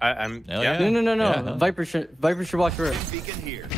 I, I'm. Yeah. yeah. No, no, no, no. Yeah. Viper should Viper should watch for.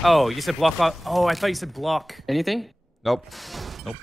Oh, you said block. off- Oh, I thought you said block. Anything? Nope. Nope.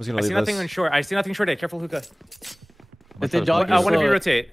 I'm gonna I leave see nothing this. on short. I see nothing short. A careful hookah. If they dog block you, Uh, one of you rotate.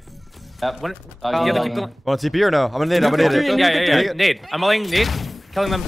Yep. One, Oh, yeah, yeah, they keep the, Want TP or no? I'm gonna nade. I'm gonna nade yeah, yeah, yeah. Take. Nade. I'm laying nade. Killing them.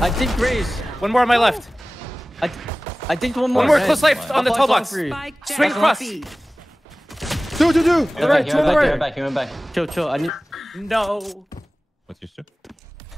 I think Raze. One more on my left. I I think one more. One more close left on the I'll tall box. Spike Swing down across. B. Two, two, two. He To went right, back, two he on the went back, he went right. back, he went back. Chill, chill. I need. No. What's used to?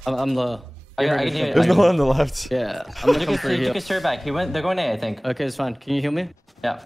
I'm, I'm the. I can, I can. There's no one on the left. Yeah, I'm gonna You come can, for you you. can straight back. He went. They're going A, I think. Okay, it's fine. Can you heal me? Yeah.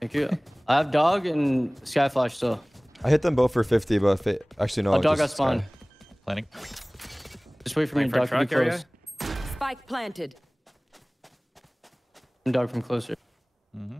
Thank you. I have dog and Skye flash still. I hit them both for 50, but if it, actually no. Oh, dog got just spawned. Planning. Just wait for me, Playing front dog to be close. Spike planted. I'm dog from closer. Mm-hmm.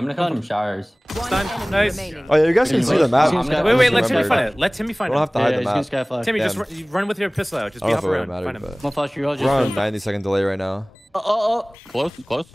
I'm gonna come Done. from showers. One Stun. enemy Nice. remaining. Oh yeah, you guys can see the map. Seems I like- Wait, wait. just Let Timmy find it. Let Timmy We find don't it. have to hide yeah, the he's gonna map. Skye flash. Timmy, just run, run with your pistol out. Just be don't off know around. would Find matter, him. I'm flash you. I'll just. we're on wait. 90 second delay right now. Oh, oh, Close, close.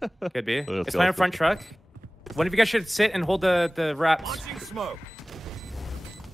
Could be. Let's It's go. my front truck. One of you guys should sit and hold the the wraps. oh.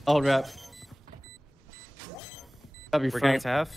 I'll wrap. That'd be We're getting front. to half.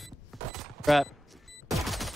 Wrap.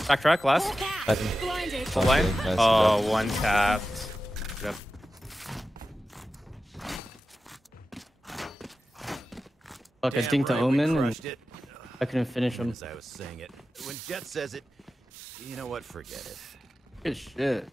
Back truck. Last. Blinded. Full line. Nice, Oh, one tapped. Yep. Fuck, I think the right, we omen and. I couldn't finish him. As I was saying it, when Jet says it, you know what? Forget it. Good shit.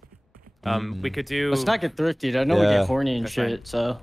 Um, we could do. Let's not get thrifty. I know we get horny and That's fine. shit, so.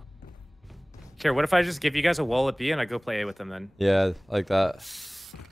Here, what if I just give you guys a wall at B and I go play A with them then? Yeah, like that.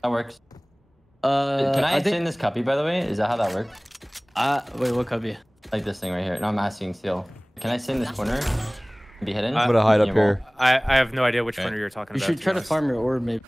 That works. Uh, Can I, I think. send this copy, by the way? Is that how that works? Uh, wait, what could be? Like this thing right here. No, I'm asking still. Can I send this corner? Be hidden? I'm gonna hide up here. I I have no idea which Okay. corner you're talking You about. You should try to honest. farm your orb, maybe.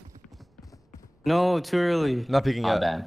No, too early. Not peeking Oh, yet. damn.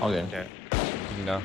All good. Okay. Peeking now.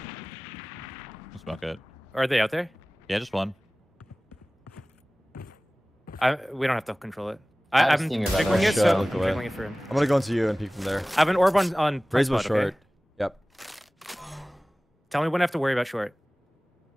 Smoke it. Are they out there? Yeah, just one. I we don't have to control it. I, I I'm Stinger, jiggling it, Sure, so I'm away. jiggling it for him. I'm gonna go into you and peek from there. I have an orb on on Raze front was okay? short. Yep. Tell me when I have to worry about short.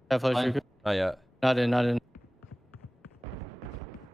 Skye flash, Fine. Not yet. Not in, not in. I think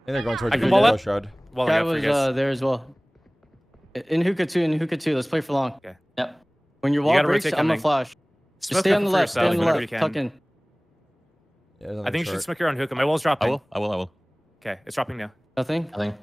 they're going towards the you. can Good wall yellow up. Shroud. Well, Guy was uh, there as well. In hookah two, in hookah two. Let's play for long. Yep. When your wall gotta breaks, I'm gonna flash. Just Smoke stay on the left, stay on the left. you Tuck can. in. Yeah, I nothing think you should smoke your own hookah. My wall's dropping. I will. I will. I will. Okay, it's dropping now. Nothing? Nothing.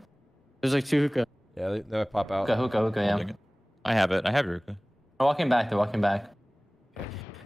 There's like two hookah. Yeah, they, they might pop out. Hookah, hookah, hookah, yeah. Holding it. I have it. I have your hookah. They're walking back. They're walking back.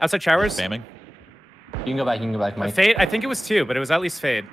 Outside showers. Spamming. You can go back. You can go back, Mike. Fade. I think it was two, but it was at least fade.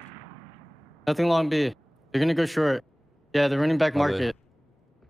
Nothing long B. They're gonna go short. Yeah, they're running back Probably. market.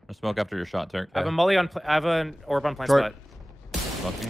I'll smoke after your shot, Turk. I have a molly on. I have an orb on plant Short. spot. Smoking.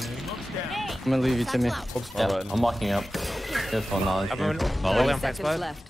I'm gonna leave you to me. Oops, Yeah, button. I'm walking up. Careful knowledge. I have an here. molly on plant spot. left.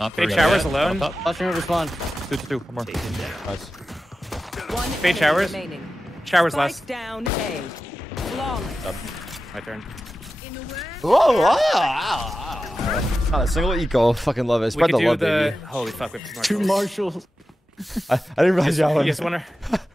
Not Fade showers yet. alone. Up top. Flashing over spawn. Two, two, two. One more. Nice. One Fade showers. remaining. Showers Spike last. down A. Flawless. My turn. Whoa! wow. Not a single eco. Fucking love it. Spread the love, the. baby. Holy fuck! We have Two marshals. marshals. I, I didn't realize y'all. You just wanna.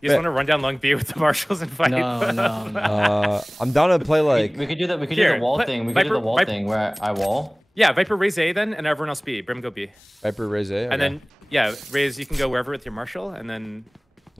You just wanna run down long B with the marshals and fight. No, no, no. Uh, I'm down to play like. We could do that. We could do the wall let- thing. We could do the wall Viper- thing where I wall. Yeah, Viper Raze A then, and everyone else B. Brim go B, Viper Raze A. and then yeah, Raze. You can go wherever with your marshal, and then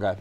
Okay.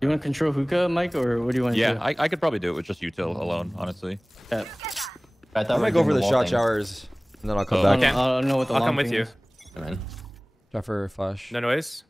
You want to control hookah, Mike, or what do you want to Yeah, do? Yeah, I, I could probably do it with just util alone, honestly. Yeah. I thought I we might were go for doing the shot thing. showers, and then I'll come Oh, I back. don't, Okay. I don't know what the I'll come with you. is. Come in. Try for flash. No noise.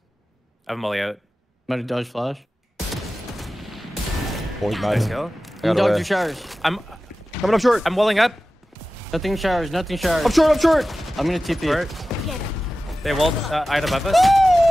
I have a molly out. Might have dodge flash. Boy, Nice nice. kill. I got Dodge your showers. I'm Coming up short. I'm walling up. Nothing showers. Nothing showers. I'm short. I'm short. I'm gonna TP. Short. They walled uh, eyed above us.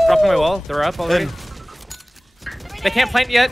Dropping my wall. They're up already. In. They can't plant yet.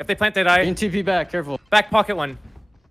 If they plant, they You die. can TP back. Careful. Back pocket one.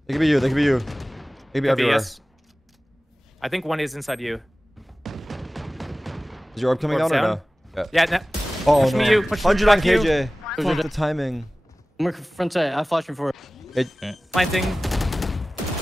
They could be you. They could be you. They could be everywhere. yes. I think one is inside you. Is your orb coming Orb's out or down. no? Yeah. No. Oh Push no. you. Push me 100 on back. KJ. Push Fuck the timing. I'm gonna front side. I'm flashing for it. It, Planting.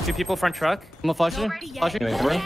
Two people front truck. I'm gonna flash it. Flashing. Can?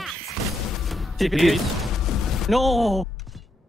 TP. No.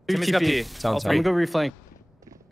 Two Timmy's got TP. P. Sounds I'm gonna go reflank.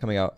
coming out.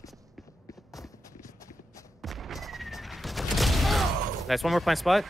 Nice. One more plant spot.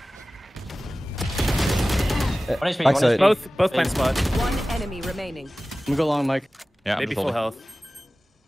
One HP, one HP. Both both plant spot. One enemy remaining. I'm gonna go long, Mike. Yeah, I'm Maybe just full holding. health.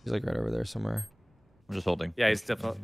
He's like right over there somewhere. I'm just holding. Yeah, he's definitely.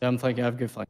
Yeah, I'm flanking. I have good flank.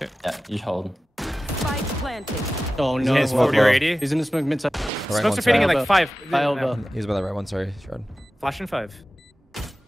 Yeah, you hold. Spike planted. Oh no. He's smoke 40 or 80. He's in the smoke mid side. The right Smokes one, are fading in like five. By elbow. He's by the right one. Sorry, Shroud. Flash in five.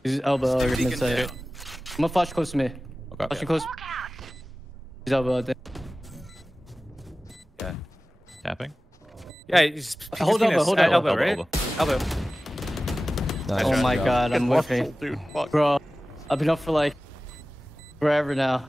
He's elbow or mid side. I'm gonna flash close to me. Okay. Flashing close. He's elbow. I think. Yeah. Tapping. Yeah, he's, he's Hold penis. elbow, hold Uh, elbow. elbow, right? Elbow. Elbow. Nice. Oh my job. god, I'm with me. Dude, fuck. Bro, I've been up for like forever now.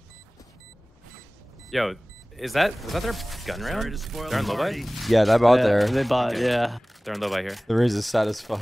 Yo, is that was that their gun Sorry round? They're in the low buy. Yeah, that out Yeah, there. They bought, yeah. They're in low buy here. The Raze is sad as fuck.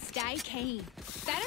Stay keen.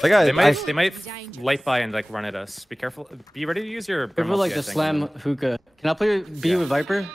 That guy, They I, might they might light by and like run at us. Be careful. Be ready to use your. People Brimulti, like I the slam hookah. Can I play B Yeah. with Viper?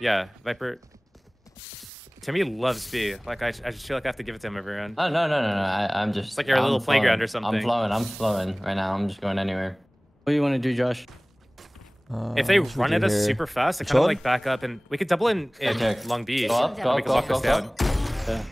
Yeah, Viper. Timmy loves B. Like I, I just feel like I have to give it to him every round. Oh, no, no, no, no. I, I'm just. It's like you're a I'm little playground or something. I'm flowing. I'm flowing right now. I'm just going anywhere. What do you want to do, Josh? uh, If they what run at us here? super fast, I kind of like back up and we could double in, in Okay. long B. Go up, go up, could go lock up, go down. up. Yeah.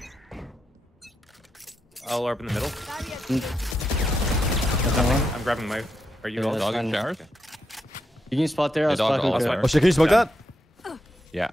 I'll orb in the middle. That's not one. I'm grabbing my. Are you Yeah, all that's Dog in fine. showers? You can spot there. I'll Hey, dog, spot all there. Oh shit, can you smoke Yeah. that? Yeah.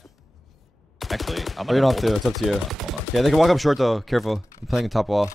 Actually, I'm Oh, you gonna don't have to. It's up to you. Hold on, hold on. Yeah, they can walk up short though. Careful. I'm playing a top wall.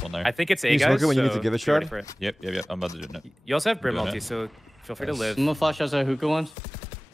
One there. I think it's A you guys. smoke it when you need to give it, be Shroud? it. Yep, yep, yep. I'm about to do it. You also have Brim Doing multi, so feel free to Nice. live. I'm gonna flash outside hookah once.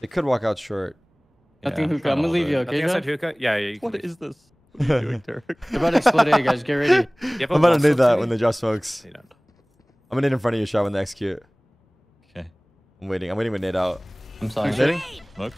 They could walk out short. Nothing Yeah, hookah. I'm to gonna leave hold you, it. okay? Nothing outside Josh? hookah? Yeah, yeah. You can What leave. is this? What are you doing, Derek? They're about to explode A, guys. Get ready. You have a I'm about to nade still, that when the Josh smokes. I'm gonna nade in front of you, shot when they execute. Okay. I'm waiting. I'm waiting with nade out. I'm sorry. You ready? Smoke.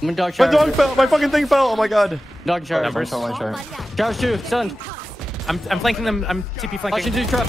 I'm gonna dog My dog fell. My fucking thing fell. Oh my god. Dog shower. One Numbers. short, one short. Showers two. Son. I'm, I'm flanking them. I'm TP Flashing flanking. two trap.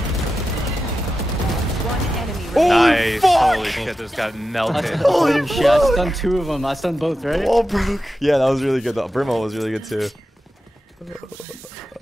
One enemy Oh. Nice. fuck! Holy shit, this got melted. Holy shit. I stunned two of them. I stunned both, right? Oh, broke. Yeah, that was really good. The Brimo was really good too.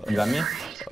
You got me?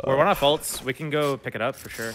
We're one off ults. We can go pick it up for sure.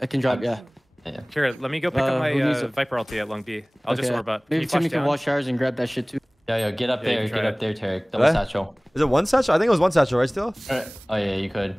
I can drop, yeah. Yeah. Here, let me go pick Uh, up my uh. Viper ulti at long B. I'll just Okay. orb up. Can Maybe you flash Timmy can down? wash showers and grab that shit too. Yo, yo, get up Yeah, there. Get try up there, Tarik. Double What? satchel. Is it one satchel? I think it was one satchel, right? Still. Uh, Oh, yeah, you could.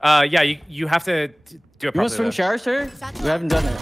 Uh, yeah, you, you have to do it You want properly. to swing showers, sir? We haven't done it.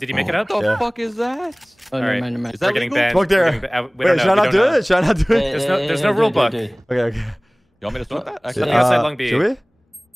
Did he make it up? The Yeah. fuck is that? Oh, All never right. mind. Is We're that getting legal? banned. Smoke there. We're getting ba- uh, we Wait, should I not don't know. it? Should I not do it? There's no- there's no rule book. Okay, okay. You want me to smoke that? Something Actually, outside Uh, long B. Should we?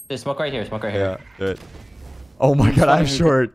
Hey, smoke right here. Smoke right here. Yeah, do it. Oh my god, I'm short.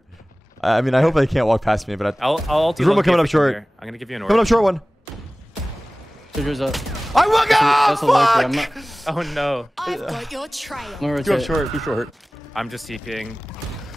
I I mean, I hope they can't walk past me, but I, I'll, I'll ulti There's rumor coming up short. here. I'm gonna give you an orb. coming up short one. Scissors up. I will go. That's a low Fuck! I'm, not, Oh no. I've got your trail. I'm Too short. Too short. I'm just TPing.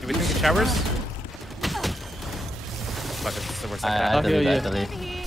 Do we think it showers? Fuck this is the worst I I, can I I'll heal delete, I you. delete. Over here.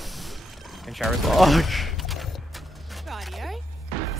In showers. Fuck. Rightio.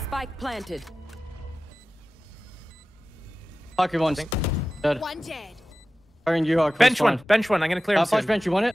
Spike planted. Pocket once. Dead. One dead. Firing you are Bench one, bench one. I'm gonna clear Uh, him flash soon. bench, you want it?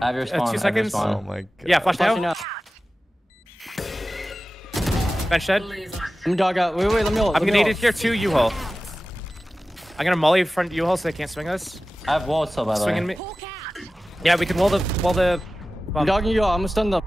I have your spawn. two I have your seconds. spawn. Oh my god. Yeah, flash Flashing now. out. Bench dead. Let me dog out. Wait, wait, let me ult. I'm let gonna need it here too, U-Haul. I'm gonna molly front U-Haul so they can't swing us. I have walls so by the way. Swinging me. Hawk out. Yeah, we can wall the wall the. I'm Bomb. dogging you all. I'm gonna stun them.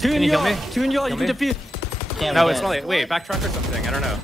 Two in you you me? Two in you all. You Heal can me? defuse. Can't, No, it's can't. molly. Wait, backtrack or something. I don't know.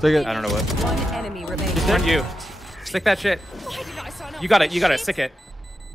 Take it. I don't know what. One enemy remaining. Front you. Stick that shit. Why did I sign up You got it. You got it. Stick it.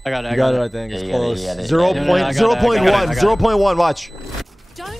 I got it. I You got got it, I think. Yeah, It's you got it, close. it. Zero Yeah, no, no, point, I got zero it, I point got it, I one, got it. zero point one. Watch.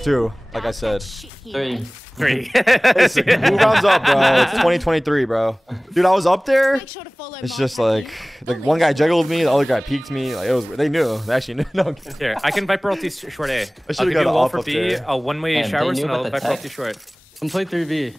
Two, like I said. shit here. Three. Three. Who rounds up, bro? It's 2023, bro. Dude, I was up there. Sure It's just ranking. like the one guy juggled me, the other guy peeked me. Like it was, they knew. They actually knew. No, I'm kidding. Here, I can Viper ulti sh- short A. I'll should've got a an wall off for up B, there. a one-way Man, they showers, knew and I'll about the Viper tech. ulti short. I'm play 3v.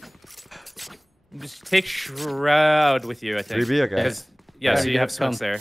Just take Shroud with you, I think. 3B, okay. 'Cause- Yeah, Yeah, so you have smokes there.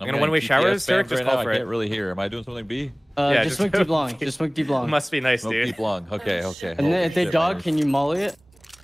I'm gonna one-way GPS showers, spams Derek, just right call now. for I it. can't really hear. Am I doing something B? Uh, Yeah, just just smoke deep long. Just smoke deep long. Must be nice, Smoke dude. deep long. Okay, okay. And then if they shit, dog, man. can you molly it?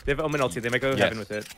They have Omen ulti. They might go Yes. heaven with it.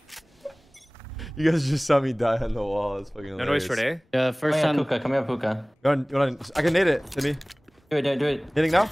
You guys just saw me die on the wall. It's fucking hilarious. No noise hilarious. short A. Yeah, first Come here, time Puka. Come here, Puka. You want, you want, I can nade it, Timmy. Do it, do it, do it. Nading now?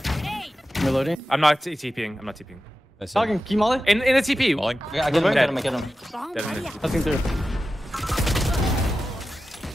reloading. I'm not t- TPing. I'm not TPing. Nice. Dogging, can you molly? In, in a TP. Calling. I got him, I got him, I got him. Bomb Dead in the- up. Nothing through.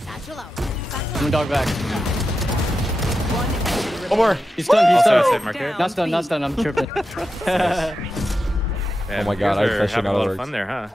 Satchel out. Satchel I'm gonna dog back. One enemy remaining. One more. He's stunned. He's Also a stunned. Not stunned. Not stunned. I'm tripping. Yeah, Oh my God, I- are that shit having a not lot of worked. fun there, huh?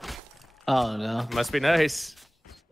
oh no. Must be nice.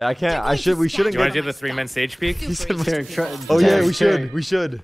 I can't. I should. We shouldn't Do you want to do the three men stage peek? He said my- Carrick, try- Oh yeah, Carrick, we should. We should.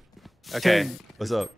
Okay. What's up?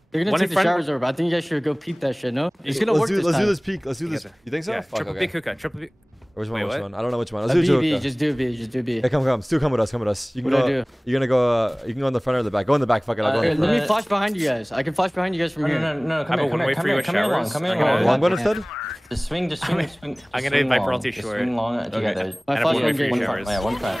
They're gonna One take the front- showers over. I think you guys should go peep that shit. No, it's gonna Let's work do. this Let's do this peek. Let's do this. You think so? Yeah, Fuck. triple Okay. peek hookah. Triple peek. Which one? Wait, which what? one? I don't know which one. Let's do B, B, just do B, just do B. Hey, come, come. Stu, come with us. Come with us. You can What go. do I do? You're gonna go. Uh, you can go in the front or the back. Go in the back. Fuck it. I'll Uh, go Here, in the let me flash behind you guys. I can flash behind you guys from No, here. no, no, no. How Come about here, come here, come here, with come here long, showers? come here long. gonna- Long gun instead. Just swing, just swing, swing. I'm gonna swing invite long. Peralty Just short. swing long uh, together. My And flash I'm one waiting you One showers. yeah, one front.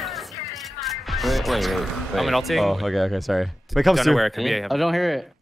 Wait, wait, wait. wait. I'm an ulting. Oh, okay, okay. Sorry. Wait, come Don't Stu. where it could be. Ready? I don't hear it.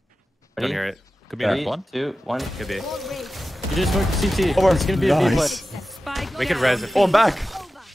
I don't hear it. Could be an Three, F1. two, one. Could be. You just went CT. Over. It's gonna be a B play. Nice. Spike We could down. res if Oh, I'm back.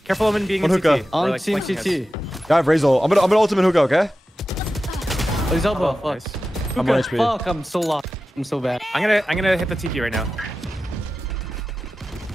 Careful, Omen being One in CT. hookah. Or, On like, team flanking us. CT. I have Razor. I'm gonna. I'm gonna ultimate hookah. Okay. Oh, he's elbow. Fuck. Nice. I'm Hookah. on HP. Fuck, I'm so lost. I'm so bad. I'm gonna I'm gonna hit the TP right now.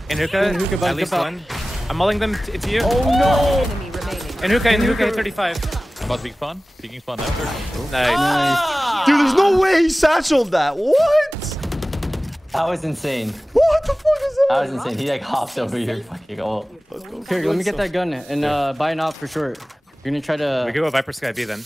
In hookah, In hookah, at least up. one. I'm mulling them t- into you. Oh no! enemy remaining. In hookah, in hookah, hit 35. I'm about to peek spawn. Peeking spawn now. Nice. Ah! Dude, there's no way he satcheled that. What? That was insane. What the fuck is That that? was insane. He like hopped over your fucking ult. Here, let me get that gun and uh, buy an op for short. You're gonna try We to. could go Viper Skye B then.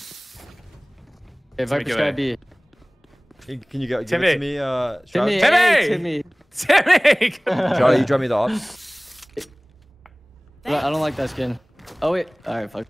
Okay, Viper Skye. B. Can can you get, give it Timmy. to me? Uh, Timmy, Shroud? hey, Timmy! Timmy. Timmy! Shroud, you drop me the ops. I don't like that skin. Oh wait. All right, fuck.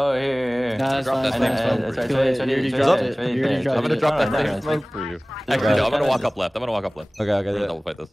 Oh, here, here, here. Nah, that's Drop fine. that That's thing, smoke That's right, you. that's right, You already dropped it. You already that's dropped I'm gonna drop that no, thing no, no. smoke for you. Actually, no, I'm gonna walk up left. I'm gonna walk up left. Okay, okay. I'm gonna double fight this.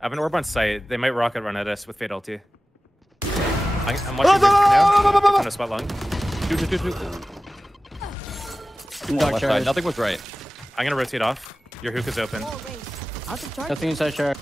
I have an orb on site. They might rocket run at us with Fade ulti. I'm, I'm watching no, now. no, no, no, no, no. It's on a spot long. I'm dark side. Nothing was right. I'm gonna rotate off. Your hookah's open. Nothing inside shard.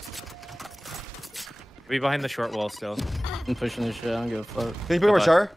Be behind the short wall still. I'm pushing this shit. I don't give a fuck. Can you pick up our luck. char?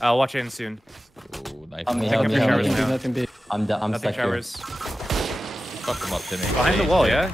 I'll watch in soon. Oh, nice. Help me, Pick help me, help showers me. now. Nothing big. I'm, d- I'm Nothing stuck here. showers. Fuck them up, Timmy. Behind the wall, yeah?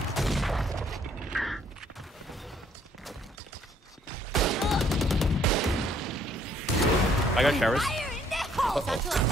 I got showers.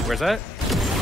Where's that?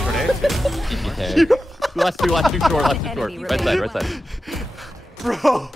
Grenade? Last two, last two short, last two short. Right side, right side. Bro,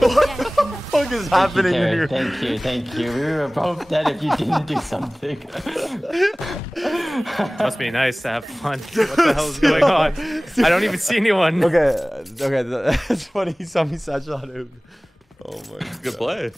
what the fuck is Thank you, happening in here? Thank you, thank you. We were both dead if you didn't do something. Must be nice to have fun. What the hell is going on? I don't even see anyone. Okay, okay, that's funny. He saw me satchel out of. Oh my god. Good play.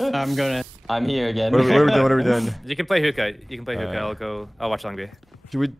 I'm gonna. I'm here again. What are, we, what are we doing? What are we doing? You can play hookah. You can play hookah. Alright. I'll go. I'll watch long B. Should we? We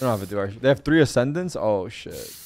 don't have to do our. They have three ascendants. Oh shit.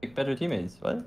Pick better teammates. What?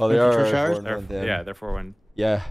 Oh, they are. for showers? four They're, and one, damn. yeah, they're 4 1. Yeah.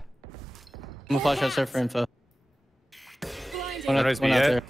I'm gonna flash out for info. One, Don't out, one out there.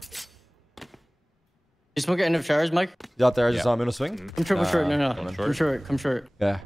You smoke at end of showers, Mike? He's out there. I just Yeah. saw him in a swing. Mm-hmm. Come short, come short. No, no. Come Come short. short, come short. Yeah.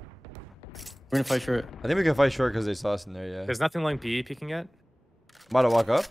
We're gonna fight short. I think we can fight short because they saw us in there. Yeah. There's nothing long PE peeking yet. I'm about to walk up.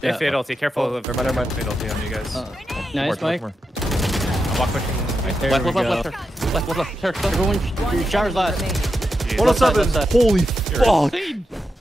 Yeah, Yeah. Fade ulti. Careful Oh, of never mind, never mind. Fade on you guys. Uh, nice, more, Mike. more. I'm walk pushing. There Left, we left, left, left, left, left, left, left. Everyone, your showers last. 107. left. Holy fuck.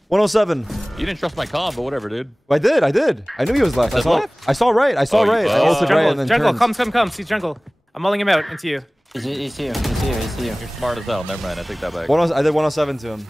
107. You didn't trust my comm, but whatever, dude. I did. I did. I knew he was left. I Said saw. left? I saw right. I saw Oh, you- right. I oh. ulted right Jungle, and then jungle, turned. come, come, come. See jungle. I'm mulling him out into you. He's, he's here, he's here, he's here. You're smart as hell. Never mind. I take that back. I did 107 to him.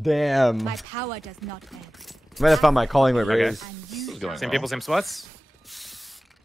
Damn. My power does not end. I might have found my calling weight Okay. raised. And This is you going Same well. people, same spots.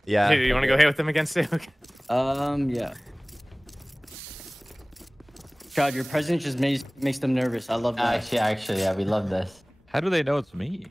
Yeah. Hey, you want to go hit with them again, Stu? Um, yeah. God, your presence just makes makes them nervous. I love that. Actually, actually, yeah, we love this. How do they know it's me?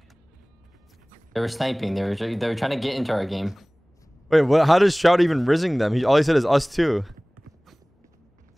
They were sniping. They were they were trying to get into our game. Wait, what? How does Shroud even rising them? He all he said is us too.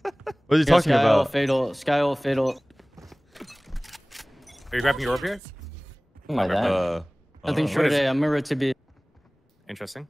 What is he Here, talking Skye ult, about? fatal, Skye ult, fatal. Are you grabbing your orb here? Oh my god. Uh, Nothing uh, short is- A. I'm gonna be. Interesting.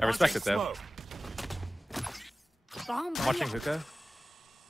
I respect it though. bomb. I'm watching hookah.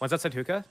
One's outside hookah.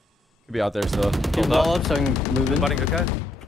Could be out there still. Get ball up so I can move in. Butting hookah.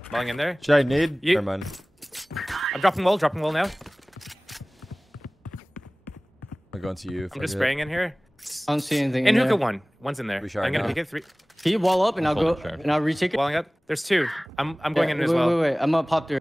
Balling in there. Should I need? You- Never mind. I'm dropping wall, dropping wall now. I'm going to you. I'm fuck just it. spraying in here. I don't see anything. In in hookah there. one. One's in there. I'm gonna pick it three. Can you wall up and I'll Hold go and I'll retake it? Walling up. There's two. I'm I'm going Yeah, in as well. Wait, wait, wait. I'm gonna pop through.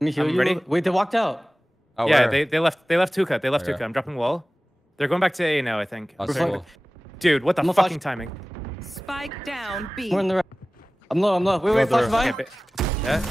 Let me heal I'm you. ready. Wait, they walked out. Oh, yeah, where? they, they left they left hookah. They left Okay. hookah. I'm dropping wall. They're going back to A now, I think. That's cool. Dude, what the I'm fucking timing? Spike down B. We're in the right. I'm low. I'm low. Wait, wait, Go flash through. mine. Okay, yeah.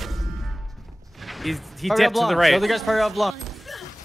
He's, he Hurry dipped to the right. The other guy's probably up long.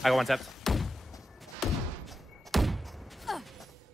I got one tapped.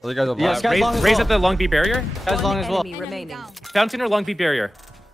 Other guys are Yeah, black. Raze, long Raze well. up the long B barrier. Guys One long as well. enemy remaining. Fountain or long B barrier.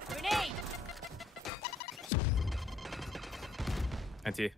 Grenade. NT.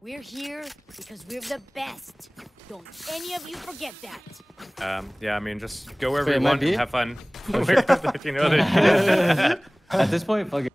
We're here because we're the best. Don't any of you forget that. Um, yeah, I mean, just go wherever Wait, you want and have fun. you know. At this point, fuck it.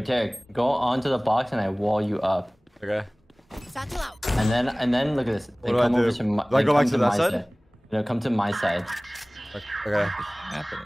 Wait, Derek, go onto the box and I wall you up. Okay. And then and then look at this. Then do I come over do? to my, Do I go back come to that my side? No, come to my side. Okay.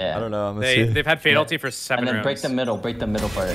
Yeah. I don't know. I'm they see. they've had fatality for seven And then break the middle. Break the middle part.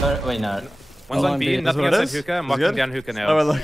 No, wait, no. One's Oh, on on B, B. nothing That's what outside hookah. I'm walking down hookah now. Oh, wait, look.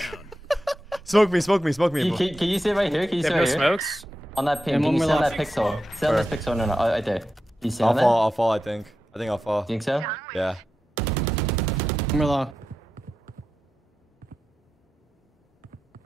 smoke me, smoke me, smoke me. Can, can, can you sit right here? Can you They sit have no here? smokes. On that pin. Can you sit on that pixel? Sit on this pixel. No, no, oh, right there. Can you sit I'll on fall. I'll fall. I think. I think I'll fall. Think so? Yeah. We're long.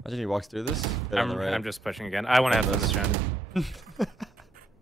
Imagine he walks through this. I'm, right. I'm just pushing again. I want to have fun this round.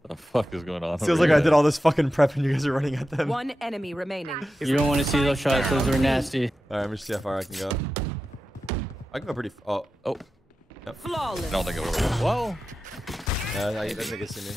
What the fuck is going on? Feels like here? I did all this fucking prep and you guys are running at them. One enemy remaining. You don't want to see those shots. Those were nasty. All right, let me see how far I can go. I can go pretty. F oh, Oh, Flawless. I don't think it would. Whoa. yeah, I, I think they can see me.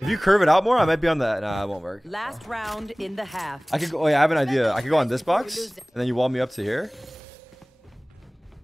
If you curve it out more, I might be on that. Nah, it won't work. Last round in the half. I could go. Oh, yeah, I have an idea. I could go on this box, and then you wall me up to here.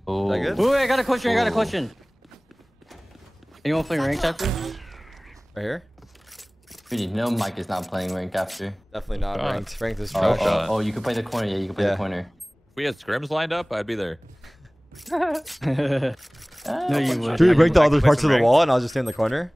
Oh. Is that good? Wait, wait, I got a question. I got a question. Oh. Anyone playing ranked after? Right here. Dude, you know Mike is not playing rank after. Definitely not God. ranked. Ranked is Oh, trash. oh, shot. oh, you could play the corner. Yeah, you could play Yeah. the corner. If we had scrims lined up, I'd be there. no, you oh, would. Should we break the other parts of the ranked. wall, and I'll just stay in the corner?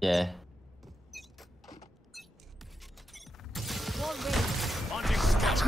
Yeah.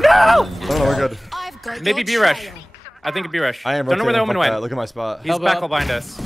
Oh no, we're good. I've got Maybe your B rush. trail. I think it'd be rush. I am Don't know where the rotating, woman went. that. Look at my spot. He's Help back up. behind us.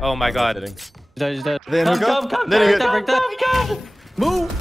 Oh my god. Rotating. He's dead, he's dead. Come, come, come, Then come, he come, get- come, come. Move.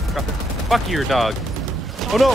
Fuck your dog. Oh no!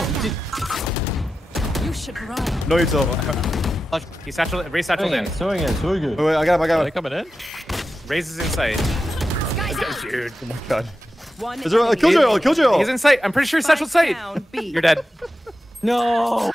You should run. No you don't. He's satchel. Raze satchel Swing in. it, swing it, swing it. Wait, wait, I got him, I Are got they him. coming in? Raze is in sight. Dude. Oh my god. One Is there a enemy killjoy? Killjoy! He's in sight. I'm pretty sure he's satchel Spike sight. You're dead. No.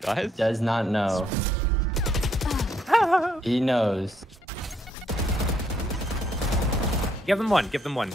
Guys? Does not know. he knows. Give them one. Give them one.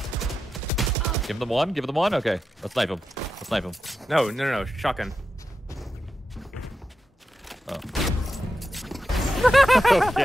Give them one. Give them one. Okay, let's snipe him. Let's snipe him. No, no, no, no. Shotgun. Oh.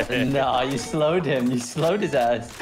no, you slowed him. You slowed his ass.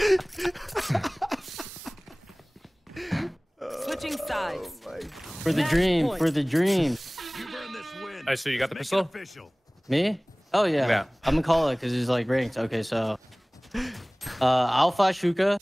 Switching sides. Oh For the dream. point. For the dream. You earned this win. Oh, so you got the Make pistol? Official. Me? Oh yeah. Yeah. I'm gonna call it because he's like ranked. Okay, so uh Alpha Shuka,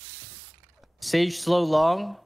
Sage slow long,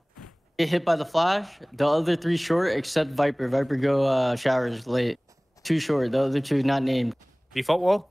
get hit by the flash. The other three short except Viper. Viper go uh showers late. Two short. The other two not named. Default wall?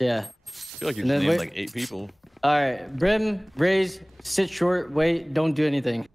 Yeah. I feel like you And just then named wait- like eight people. All right. Brim, raise, sit short, wait, don't do anything.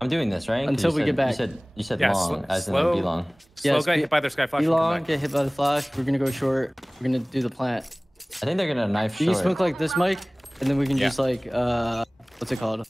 I'm doing this, right? Until we said- get back. You said, you said Yeah, long, sl- as in slow. be long. Slow Yes, guy be- hit by their Skye flash. Be long, get hit by the flash. We're gonna go short. We're gonna do the plant. I think they're gonna knife You can short. smoke like this, Mike, and then we can Yeah. just like uh, what's it called?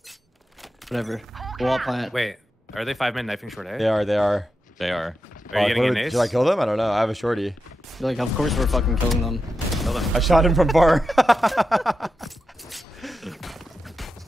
Whatever. Wall plant. Wait, are they five men knifing short A? They are, they are. They are. Are Uh, you getting what an do- ace? Should I kill them? I don't know. I have a shorty. You're Like, of course we're fucking killing them. Kill them. I shot him from bar. I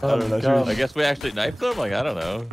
don't know. Go. I guess we actually knifed them. Like I don't know.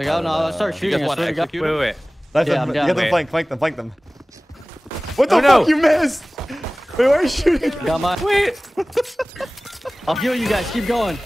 Like, I don't. I'll uh, start You guys I want to to God. execute Wait, wait, wait. Let Yeah, them, I'm you down. get them flank, flank them, flank them. What the Oh, fuck? no. You missed! Wait, why are you shooting? Got my. Wait. I'll heal you guys. Keep going.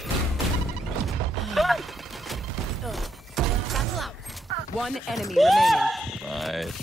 One enemy remaining. Nice.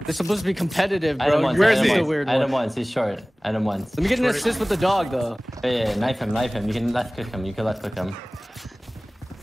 This is supposed to be competitive, Item bro. once, Where is he? This once, a weird Item one. once, he's short. Item once. Let me get an assist with the dog, though. Yeah, yeah, knife him, knife him. You can left click him. You can left click him.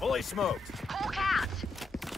Fully smoked.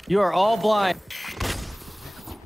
You are all blind.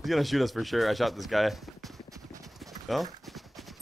He's gonna shoot us for sure. I shot this guy. No?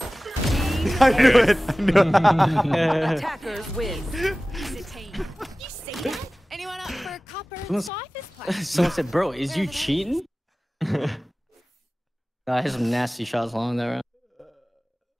I knew it. I knew it. Attackers win. Hesitate. You see that? Anyone up for a copper and Someone's- Someone said, bro, is you Where are they? cheating? nah, I had some nasty shots along there. round.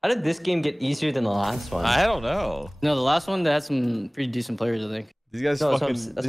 How did this game get easier than the last one? I don't know. No, the last one, they had some pretty decent players, I think. These guys No, that's fucking. s- that's these